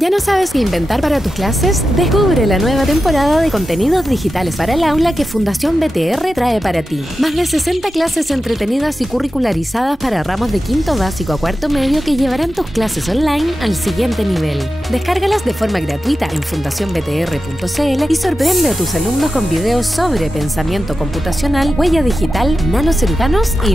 ¿Ya no sabes qué inventar para tus clases? Descubre la nueva temporada de contenidos digitales para el aula que Fundación BTR trae para ti. Más de 60 clases entretenidas y curricularizadas para ramos de quinto básico a cuarto medio que llevarán tus clases online al siguiente nivel. Descárgalas de forma gratuita en fundacionbtr.cl y sorprende a tus alumnos con videos sobre pensamiento computacional, huella digital, nanocercanos y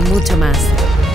mucho más.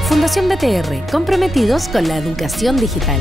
Fundación BTR, comprometidos con la educación digital.